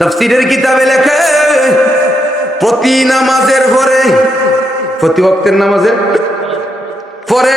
তফসিরের কিতাবে লেখে, প্রতি নামাজের পরে, প্রতি ভক্তের নামাজের পরে,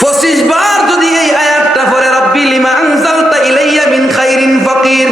পঁচিশ বার যদি এই আয়াতটা পরে রব্বি লিমা আনজালতা ইলাইয়া মিন খাইরিন ফকির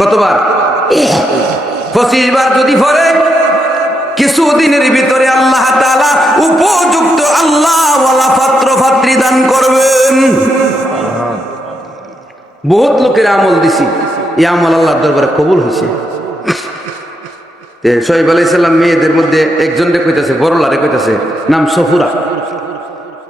কতবার? পঁচিশ বার যদি পরে কিছুদিনের ভিতরে আল্লাহ তাআলা উপযুক্ত আল্লাহ ওয়ালা পাত্র পাত্রী দান করবেন। বহুত লোকের আমল দিছি। এই আমল আল্লাহর দরবারে কবুল হয়েছে। সোহেব আলাইসাল্লাম মেয়েদের মধ্যে একজনকে কইতাছে, বড়লারে কইতাছে, নাম সফুরা।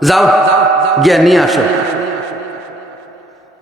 যাও, গিয়া নিয়ে আসো।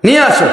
নিয়ে আসো।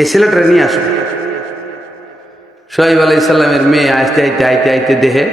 এই ছেলেটা নিয়ে আসো। সোহেব আলাইসাল্লামের মেয়ে আইতে আইতে আইতে আইতে দেহে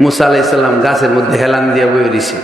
মুসা আলাইসাল্লাম গাছের মধ্যে হেলান দিয়ে বয়ে দিছে।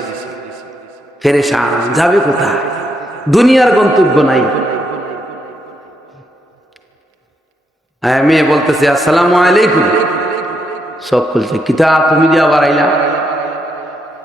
ফেরে যাবে কোথায়? দুনিয়ার গন্তব্য নাই। মেয়ে বলতেছে আসসালামু আলাইকুম সব খুলছে কিতা তুমি দিয়া বাড়াইলা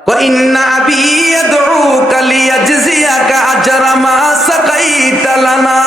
وإن أبي يدعوك ليجزيك أجر ما سقيت لنا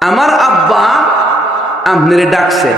আমার আব্বা আপনারে ডাকছে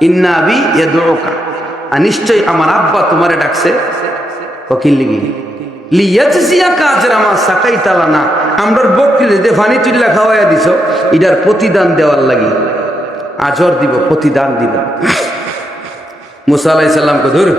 ইন্না আবি ইয়াদউকা আর নিশ্চয় আমার আব্বা তোমারে ডাকছে ককিল লিগি লিয়াজজিয়াকা আজরামা সাকাইতা লানা আমরার বকরি যে ফানি তুল্লা খাওয়াইয়া দিছ, এটার প্রতিদান দেওয়ার লাগি। আজর দিব, প্রতিদান দিব। মুসা আলাইসাল্লামকে ধর,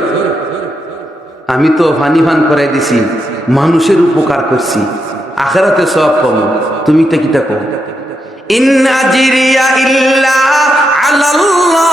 আমি তো ফানি ফান করাই দিছি, মানুষের উপকার করছি, আখেরাতে সব কম তুমি তো জিরিয়া ইল্লা আলাল্লাহ।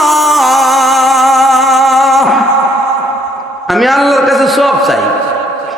আমি আল্লাহর কাছে সব চাই,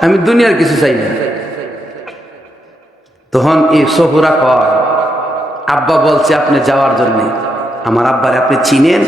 আমি দুনিয়ার কিছু চাই না। তখন এই সফুরা কর আব্বা বলছে আপনি যাওয়ার জন্য। আমার আব্বারে আপনি চিনেন?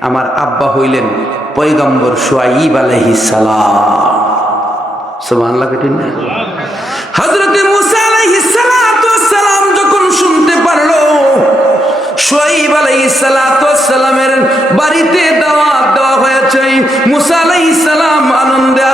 আমার আব্বা হইলেন পৈগম্বর সোয়াইব আলাইহিস সালাম। সুবহানাল্লাহ কেটেন না? হযরতে মুসা সালাতু সালাম যখন শুনতে পারল সোয়াইব সালাতু সালামের বাড়িতে দাওয়াত দেওয়া হয়েছে। মুসা আলাইহিস সালাম আনন্দে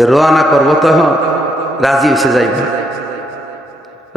তো রওনা করব তখন রাজি এসে যাইবে।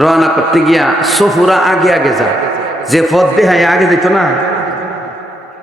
রওনা করতে গিয়া সফুরা আগে আগে যা। যে পথ দেহায় আগে যেত না,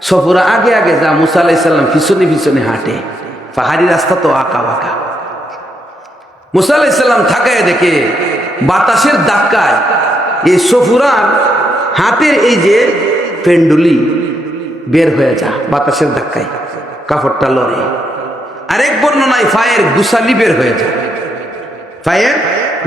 সফুরা আগে আগে যা, মুসা আলাইসাল্লাম পিছনে পিছনে হাঁটে। পাহাড়ি রাস্তা তো আঁকা বাঁকা। মুসা আলাইসাল্লাম থাকায় দেখে বাতাসের ধাক্কায় এই সফুরার হাতের এই যে পেন্ডুলি বের হয়ে যা বাতাসের ধাক্কায়, কাপড়টা লড়ে। আরেক বর্ণনায় ফায়ের গুসালি বের হয়ে যায়। ফায়ের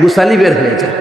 গুসালি বের হয়ে যায়।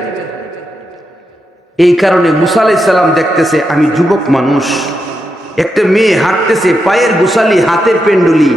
এই কারণে মুসা আলাইসাল্লাম দেখতেছে, আমি যুবক মানুষ। একটা মেয়ে হাঁটতেছে, পায়ের গুসালি, হাতের পেন্ডুলি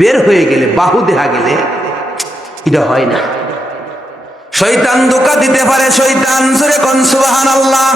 বের হয়ে গেলে, বাহু দেহা গেলে, এটা হয় না। শৈতান ধোকা দিতে পারে শৈতান সুরে কোন সুবাহান আল্লাহ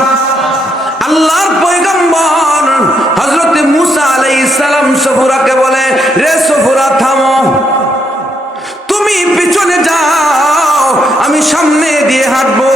আল্লাহর পয়গম্বর হজরত মুসা আলাইহিস সালাম সফুরাকে বলে, রে সফুরা, থামো। তুমি পিছনে যাও, আমি সামনে দিয়ে হাঁটবো।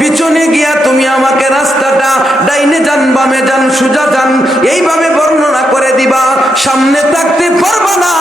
পিছনে গিয়া তুমি আমাকে রাস্তাটা ডাইনে যান, বামে যান, সোজা যান, এইভাবে বর্ণনা করে দিবা। সামনে থাকতে পারব না।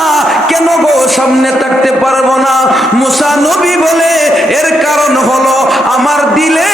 কেন গো সামনে থাকতে পারব না? মুসা নবী বলে, এর কারণ হলো আমার দিলে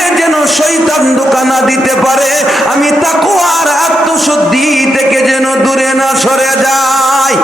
যেন দোকানা দিতে পারে, আমি তাকু আর আত্মশুদ্ধি থেকে যেন দূরে না সরে যায়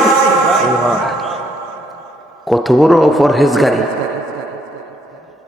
কত বড় পরহেজ গাড়ি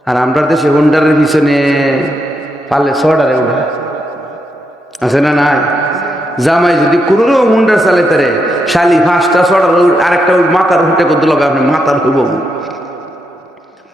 আর আমরা দেশে হুন্ডারের পিছনে পালে ছড়ারে উঠা। আছে না নাই? জামাই যদি কোনো হুন্ডার চালে তারে শালি পাঁচটা ছড়ার আরেকটা মাথার উঠে করতে হবে আপনি মাথার হইব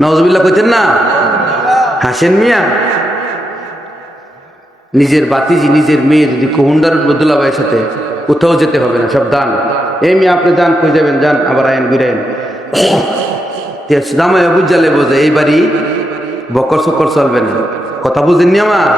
নজবিল্লা কইতেন না? হাসেন মিয়া? নিজের বাতিজি, নিজের মেয়ে যদি হুন্ডার বদুলাবাইয়ের সাথে কোথাও যেতে হবে না, সব দান। এই মেয়ে আপনি যান কই যাবেন, যান, আবার আইন ঘুরেন জামাই বুঝালে বোঝে এই বাড়ি বকর সকর চলবে না। কথা বুঝেননি আমার?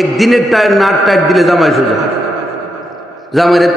একদিনের টায়ার নাট টায়ার দিলে জামাই সোজা জামাইরে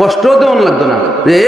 কষ্টও তেমন লাগতো না। যে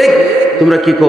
তোমরা কি কো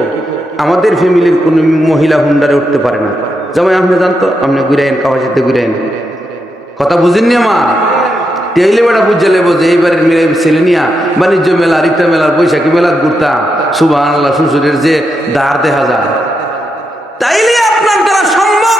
আমাদের ফ্যামিলির কোনো মহিলা হুন্ডারে উঠতে পারে না। জামাই, আপনি জানতো আপনি ঘুরাইন কাওয়াজিতে ঘুরাইন কথা বুঝেননি আমার টেইলে বেড়া বুঝে লেবো যে এইবারের মেলে ছেলে বাণিজ্য মেলা, রিক্তা মেলার বৈশাখী মেলার ঘুরতাম। সুবাহ আল্লাহ শ্বশুরের যে দ্বার দেখা যায়। তাইলে আপনার সম্ভব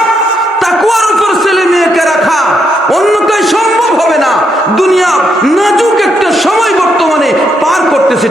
অন্য সম্ভব হবে না। দুনিয়া নাজুক একটা সময় বর্তমানে পার করতেছে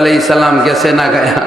আলাইহিস গেছে না গায়া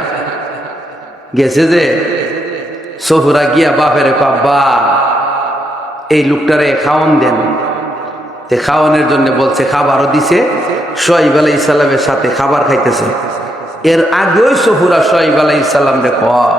গেছে যে? সফুরা গিয়া বাপের বাবা এই লোকটারে খাওয়ান দেন। তে খাওয়ানোর জন্য বলছে, খাবারও দিছে সোয়াইব আলাই ইসালামের সাথে খাবার খাইতেছে। এর আগেও সফুরা সোয়াইব আলাই ইসালাম রে কয়,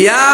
ইয়া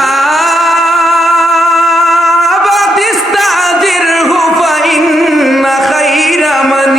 ইস্তাজিরহু ফাইন্না খাইরা মান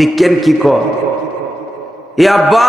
দেখেন কি আব্বা,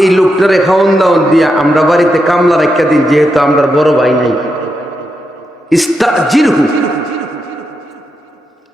এই লোকটারে খাওয়ন দাওয়ন দিয়া আমরা বাড়িতে কামলা রাখা দিই, যেহেতু আমরা বড় ভাই নাই।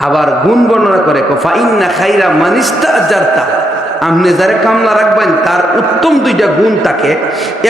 আবার গুণ বর্ণনা করে আপনি যারা কামলা রাখবেন, তার উত্তম দুইটা গুণ থাকে।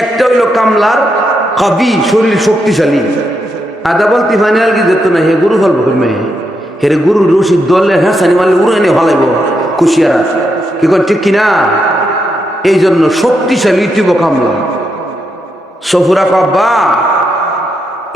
একটা হইল কামলার কবি, শরীর শক্তিশালী। আদা বলতে, ফাইনাল কি যেত না, হে গুরু ফল ভূমে হেরে গুরু রশি দলে হ্যাঁ সানি উড়ে এনে হলাইব। কুশিয়ারা কি কর ঠিক কিনা? এই জন্য শক্তিশালী তীব কামলা সফুরা কাব্বা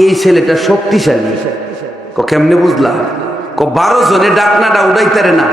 এই ছেলেটা শক্তিশালী। ক কেমনে বুঝলা? ক বারো জনে ডাকনাটা উড়াইতারে না।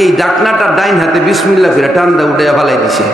এই ডাকনাটা ডাইন হাতে বিসমিল্লা ফিরে টান্দা উড়াইয়া ফালাই দিছে।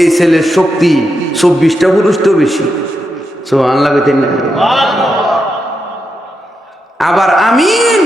এই ছেলের শক্তি চব্বিশটা পুরুষ তো বেশি। সো আল্লাহ আবার আমিন।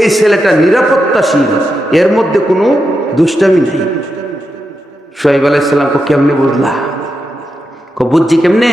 এই ছেলেটা নিরাপত্তাশীল, এর মধ্যে কোনো দুষ্টামি নেই। সোহেব আলাইসাল্লাম কো কেমনে বুঝলা? বুঝছি কেমনে?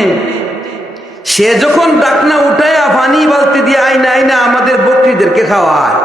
সে যখন ডাকনা উঠায় পানি বালতি দিয়ে আইনা আইনা আমাদের বকরিদেরকে খাওয়ায়,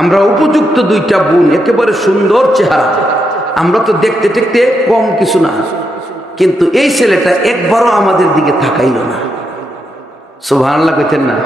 আমরা উপযুক্ত দুইটা বোন, একেবারে সুন্দর চেহারা। আমরা তো দেখতে দেখতে কম কিছু না, কিন্তু এই ছেলেটা একবারও আমাদের দিকে থাকাইল না। সুবহানাল্লাহ কইতেন না।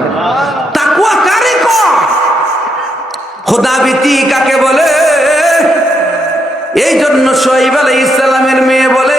খোদা ভীতি কাকে বলে? এই জন্য সোহাইব আলাইহিস ইসলামের মেয়ে বলে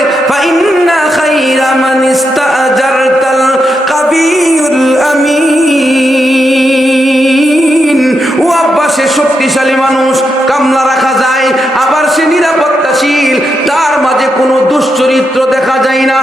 শক্তিশালী মানুষ, কামলা রাখা যায়, আবার সে নিরাপত্তাশীল, তার মাঝে কোনো দুশ্চরিত্র দেখা যায় না।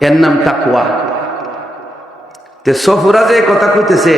এর নাম তাকুয়া তে সফুরা যে কথা কইতেছে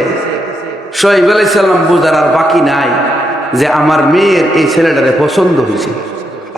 সোহেব আলাইসাল্লাম বুঝার আর বাকি নাই যে আমার মেয়ের এই ছেলেটারে পছন্দ হয়েছে।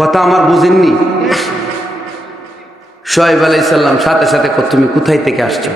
কথা আমার বুঝেননি? সোহেব আলাইসাল্লাম সাথে সাথে তুমি কোথায় থেকে আসছো?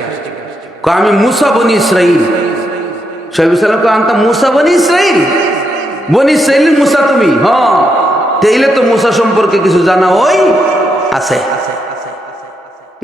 আমি মুসা বনি ইসরাইল। সোহেব সাল্লাম কো আন্তা মুসা বনি ইসরাইল? বনি ইসরাইল মুসা তুমি? হ্যাঁ তেইলে তো মুসা সম্পর্কে কিছু জানা ওই আছে।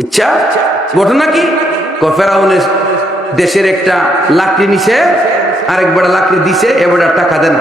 ইচ্ছা? ঘটনা কি? ক ফেরাউনের দেশের একটা লাকড়ি নিছে। আরেক বেড়া লাকড়ি দিছে এ বেড়া টাকা দেয় না।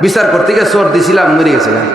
বিচার করতে গিয়ে চোর দিছিলাম, মরে গেছিলাম।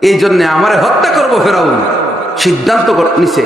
এই জন্য আমারে হত্যা করব ফেরাউন। সিদ্ধান্ত নিছে।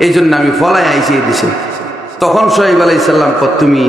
এই জন্য আমি ফলাই আইছি দিছে তখন সোহেব আলাইসাল্লাম তুমি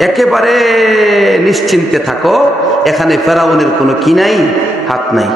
একেবারে নিশ্চিন্তে থাকো। এখানে ফেরাউনের কোনো কি নাই? হাত নাই।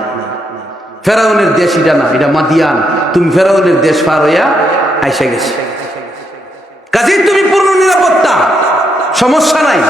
ফেরাউনের দেশ এটা না, এটা মাদিয়ান। তুমি ফেরাউনের দেশ পার হইয়া আইসা গেছে। কাজেই তুমি পূর্ণ নিরাপত্তা। সমস্যা নাই।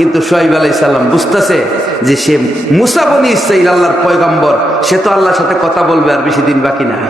কিন্তু সোহাইব আলাই সাল্লাম বুঝতেছে যে সে মুসাবনি ইসরাইল, আল্লাহর পয়গম্বর, সে তো আল্লাহর সাথে কথা বলবে আর বেশি দিন বাকি নাই।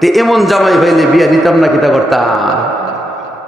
তো এমন জামাই ভাইলে বিয়া দিতাম না কিতা করতাম?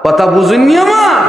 কথা বুঝুননি আমার?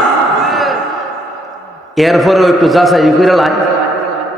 এরপরেও একটু যাচাই করে লাই।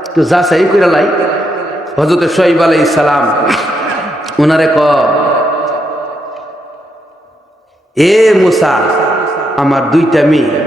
একটু যাচাই করে লাই। হজরত সোহাইব আলাই সালাম ওনারে ক, এ মুসা, আমার দুইটা মেয়ে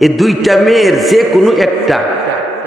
এই দুইটা মেয়ের যে কোনো একটা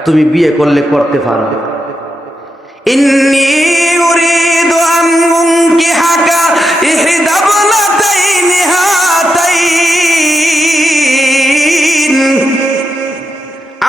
তুমি বিয়ে করলে করতে পারবে।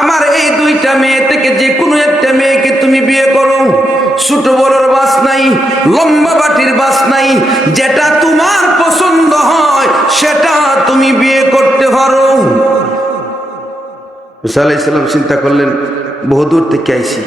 আমার এই দুইটা মেয়ে থেকে যে কোনো একটা মেয়েকে তুমি বিয়ে করো। ছোট বড়র বাস নাই, লম্বা বাটির বাস নাই, যেটা তোমার পছন্দ হয়, সেটা তুমি বিয়ে করতে পারো। মুসা আলাইসাল্লাম চিন্তা করলেন বহুদূর থেকে আইসি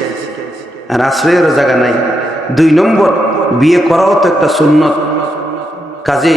আর আশ্রয়ের জায়গা নাই। দুই নম্বর, বিয়ে করাও তো একটা সুন্নত। কাজে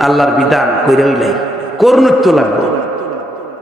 আল্লাহর বিধান কইরা হইলাই করণিত্য লাগবো।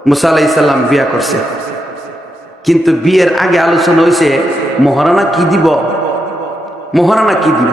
মুসা আলাইসাল্লাম বিয়া করছে। কিন্তু বিয়ের আগে আলোচনা হয়েছে মহারানা কি দিব? মহারানা কি দিব?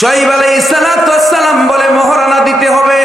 শহীদ আলাইসালাম বলে, মহারানা দিতে হবে।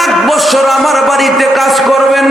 আট বছর আমার বাড়িতে কাজ করবেন।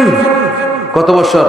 কত বছর?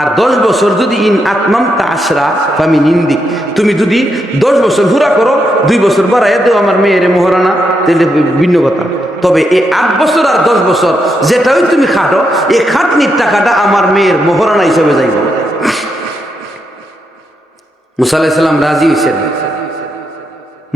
আর দশ বছর যদি ইন আত্মাম তাসরা ফামি নিন্দি। তুমি যদি দশ বছর ঘুরা করো, দুই বছর বাড়াইয়া দেও আমার মেয়ের মহারানা, তাহলে ভিন্ন কথা। তবে এই আট বছর আর দশ বছর যেটাই তুমি খাটো, এই খাটনির টাকাটা আমার মেয়ের মহারানা হিসেবে যাইব। মুসা আলাইসাল্লাম রাজি হয়েছেন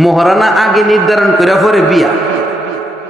মহারানা আগে নির্ধারণ করে পরে বিয়া।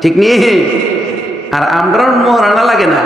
ঠিক নেই আর আমরা মহারানা লাগে না।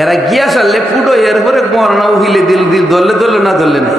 এরা গিয়া সারলে ফুটো এরপরে মহারানা উহিলে দিল দিল, ধরলে ধরলে, না ধরলে না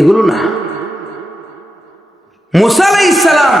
এগুলো না। মুসা আলাই ইসলাম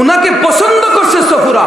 উনাকে পছন্দ করছে সফুরা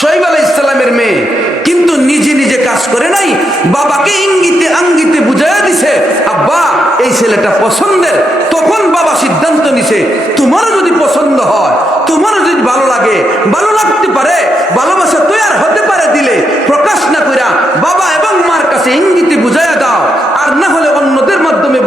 শৈব আলাই ইসলামের মেয়ে, কিন্তু নিজে নিজে কাজ করে নাই, বাবাকে ইঙ্গিতে আঙ্গিতে বুঝাইয়া দিছে, আব্বা, এই ছেলেটা পছন্দের, তখন বাবা সিদ্ধান্ত নিছে, তোমারও যদি পছন্দ হয়, তোমারও যদি ভালো লাগে, ভালো লাগতে পারে, ভালোবাসা তৈয়ার হতে পারে দিলে প্রকাশ না কইরা বাবা এবং মার কাছে ইঙ্গিতে বুঝাইয়া দাও আর না হলে অন্যদের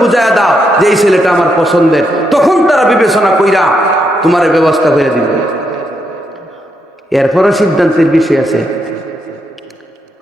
বুঝাইয়া দাও যে এই ছেলেটা আমার পছন্দের। তখন তারা বিবেচনা কইরা তোমার ব্যবস্থা করে দিবে। এরপরও সিদ্ধান্তের বিষয় আছে।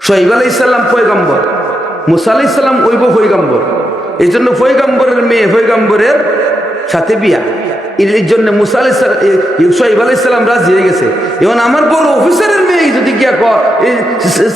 শহীদ আলাই ইসলাম পয়গম্বর, মুসা আলাই ইসলাম ওইব পৈগম্বর এই জন্য পৈগম্বরের মেয়ে পৈগম্বরের সাথে বিয়া। এর জন্য মুসা আলাই শহীদ আলাই ইসলাম রাজি হয়ে গেছে। এবং আমার বড় অফিসারের মেয়ে যদি গিয়া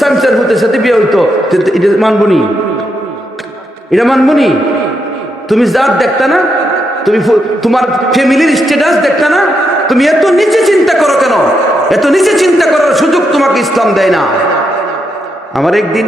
সামসার ভূতের সাথে বিয়ে হইতো এটা মানবনি এটা মানবনি তুমি জাত দেখতা না? তুমি তোমার ফ্যামিলির স্ট্যাটাস দেখতা না? তুমি এত নিচে চিন্তা করো কেন? এত নিচে চিন্তা করার সুযোগ তোমাকে ইসলাম দেয় না। আমার একদিন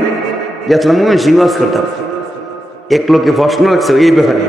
গেছিলাম মোহন সিংহ করতাম। এক লোকে প্রশ্ন রাখছে এই ব্যাপারে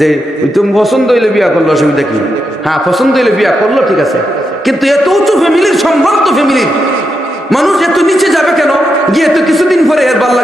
যে তুমি পছন্দ হইলে বিয়া করল অসুবিধা কি? হ্যাঁ পছন্দ হইলে বিয়া করল, ঠিক আছে। কিন্তু এত উঁচু ফ্যামিলির, সম্ভ্রান্ত ফ্যামিলির মানুষ এত নিচে যাবে কেন? গিয়ে তো কিছুদিন পরে এর ভালো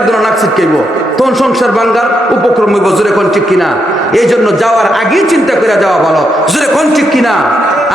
সংসার বাঙ্গার উপক্রম হইব, জোরে কোন ঠিক কিনা? এই জন্য যাওয়ার আগেই চিন্তা করে যাওয়া ভালো। জোরে কোন ঠিক কিনা?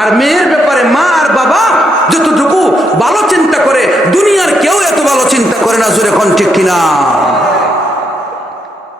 আর মেয়ের ব্যাপারে মা আর বাবা যতটুকু ভালো চিন্তা করে, দুনিয়ার কেউ এত ভালো চিন্তা করে না, জোরে কোন ঠিক কিনা?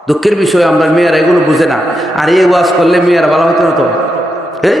দুঃখের বিষয়, আমরা মেয়েরা এগুলো বুঝে না। আর এই ওয়াজ করলে মেয়েরা ভালো হতো না তো? এই?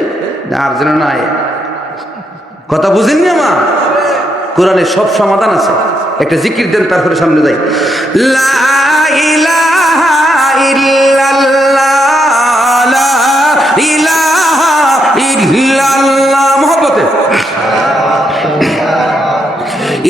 আর যেন না কথা বুঝেননি আমা? কোরআনে সব সমাধান আছে। একটা জিকির দেন তারপরে সামনে যাই। মহব্বতে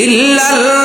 ইল্লাল্লাহ,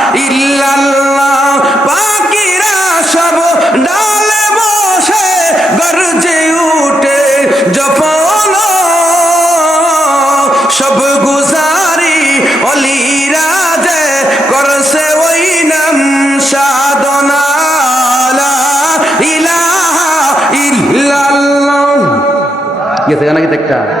গেছে কি একটা?